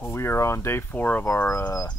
Well, we are on day four of our uh,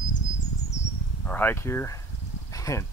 our hike here, and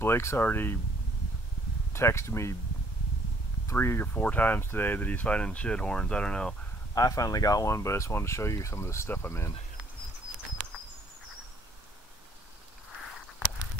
Blake's already texted me three or four times today that he's finding shed horns. I don't know. I finally got one, but I just wanted to show you some of the stuff I'm in.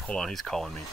Hold on, he's calling me.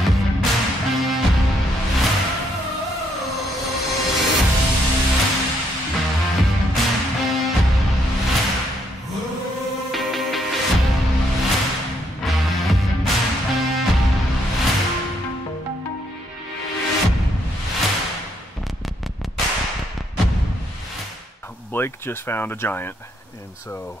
Blake just found a giant, and so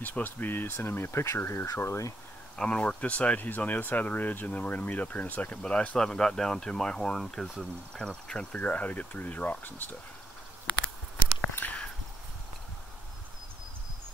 he's supposed to be sending me a picture here shortly. I'm going to work this side, he's on the other side of the ridge, and then we're going to meet up here in a second. But I still haven't got down to my horn because I'm kind of trying to figure out how to get through these rocks and stuff.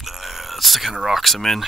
Uh, that's the kind of rocks I'm in.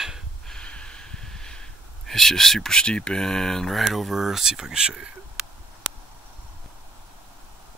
It's just super steep and right over, let's see if I can show you.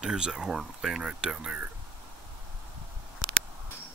There's that horn laying right down there.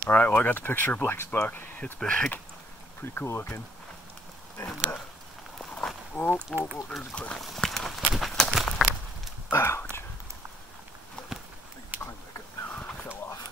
Alright, well I got the picture of Blake's buck. It's big. Pretty cool looking. And, uh, whoa, whoa, whoa, there's a clip. Ouch. I to climb back up now. I fell off.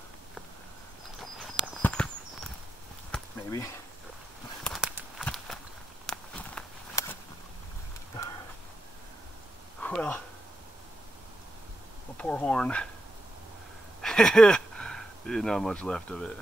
Maybe. Well, a poor horn. There's not much left of it.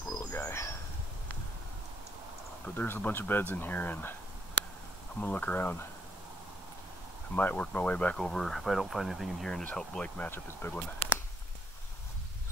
Poor little guy. But there's a bunch of beds in here and I'm gonna look around. I might work my way back over if I don't find anything in here and just help Blake match up his big one.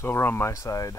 So over on my side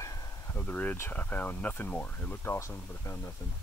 of the ridge, I found nothing more. It looked awesome, but I found nothing.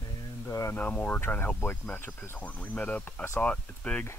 And uh, now I'm over trying to help Blake match up his horn. We met up, I saw it, it's big.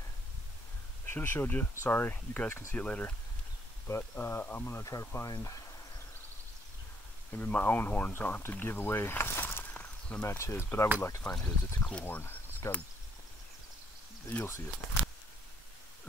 Should have showed you, sorry, you guys can see it later. But uh, I'm gonna try to find maybe my own horn, so I don't have to give away when I match his. But I would like to find his. It's a cool horn. It's got. You'll see it.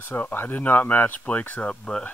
So I did not match Blake's up, but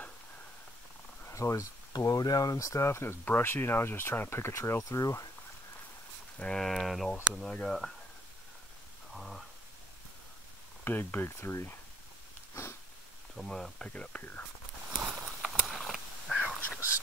there's always blowdown and stuff, and it was brushy, and I was just trying to pick a trail through. And all of a sudden, I got uh, big, big three. So I'm gonna pick it up here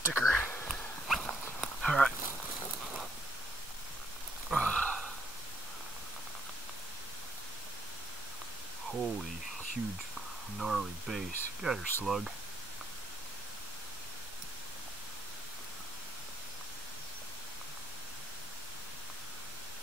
sticker. All right. Holy huge gnarly base. Get out your slug.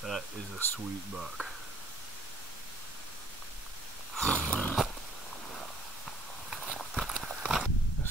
That is a sweet buck.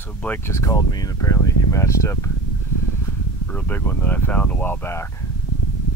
So Blake just called me and apparently he matched up a real big one that I found a while back.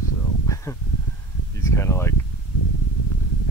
So he's kind of like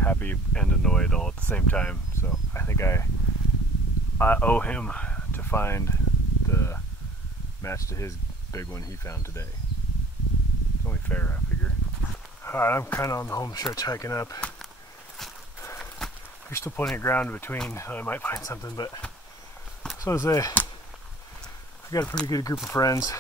happy and annoyed all at the same time. So I think I I owe him to find the match to his big one he found today. It's only fair, I figure. Alright, I'm kind of on the home stretch hiking up. There's still plenty of ground between. I might find something, but so I uh, say, I got a pretty good group of friends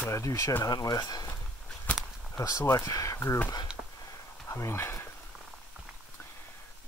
that I do shed hunt with. A select group. I mean,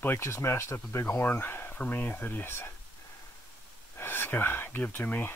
Blake just matched up a big horn for me that he's, he's gonna give to me.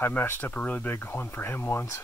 I matched up a really big one for him once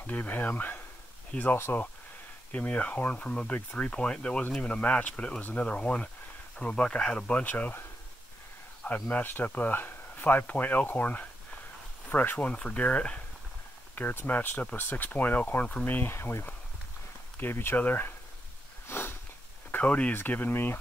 and gave him. He's also gave me a horn from a big three point that wasn't even a match, but it was another one from a buck I had a bunch of. I've matched up a five point elkhorn, fresh one for Garrett. Garrett's matched up a six point elkhorn for me, we gave each other. Cody's given me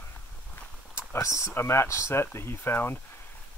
a, a match set that he found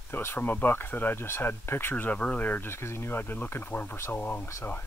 that was from a buck that I just had pictures of earlier just because he knew I'd been looking for him for so long. So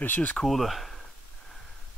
it's just cool to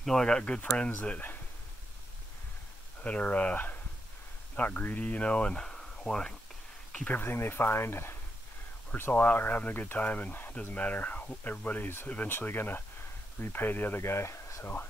know I got good friends that that are uh, not greedy, you know, and want to keep everything they find. We're just all out here having a good time, and it doesn't matter. Everybody's eventually gonna repay the other guy. So,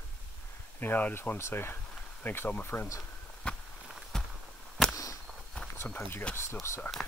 anyhow, I just wanted to say Thanks to all my friends. Sometimes you gotta still suck,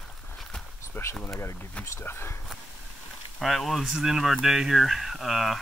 especially when I gotta give you stuff. All right, well, this is the end of our day here. Uh,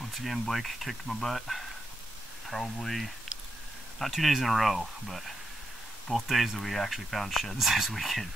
once again, Blake kicked my butt. Probably not two days in a row, but both days that we actually found sheds this weekend.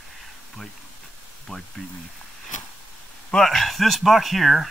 Blake, Blake beat me. But this buck here,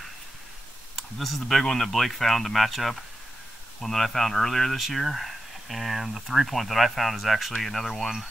this is the big one that Blake found to match up one that I found earlier this year. And the three point that I found is actually another one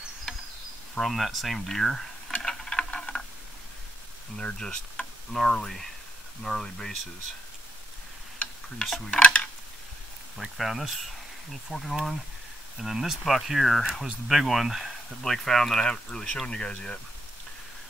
from that same deer. And they're just gnarly, gnarly bases. Pretty sweet. Blake found this little forked horn. And then this buck here was the big one that Blake found that I haven't really shown you guys yet.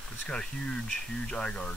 But it's got a huge, huge eye guard.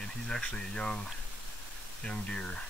And he's actually a young, young deer.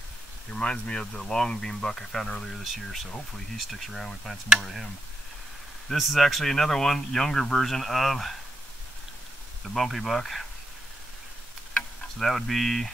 He reminds me of the long beam buck I found earlier this year, so hopefully he sticks around. We find some more of him. This is actually another one, younger version of the bumpy buck. So that would be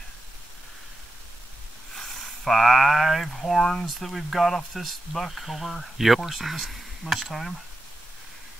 five horns that we've got off this buck over yep. the course of this much time.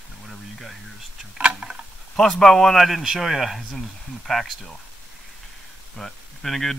And whatever you got here is chunky. Plus, by one I didn't show you is in, in the pack still. But been a good,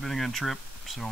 been a good trip. So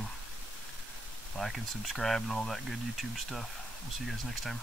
like and subscribe and all that good YouTube stuff. We'll see you guys next time.